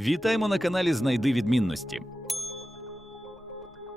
Вітаємо на каналі Знайди відмінності.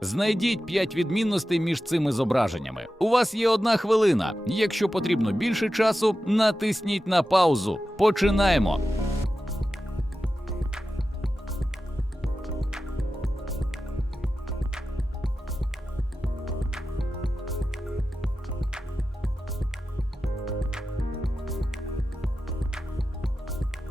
Знайдіть 5 відмінностей між цими зображеннями. У вас є одна хвилина. Якщо потрібно більше часу, натисніть на паузу. Починаємо.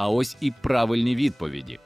А ось і правильні відповіді.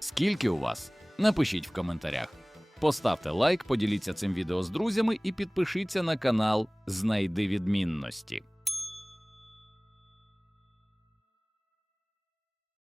Скільки у вас? Напишіть в коментарях. Поставте лайк, поділіться цим відео з друзями і підпишіться на канал Знайди відмінності.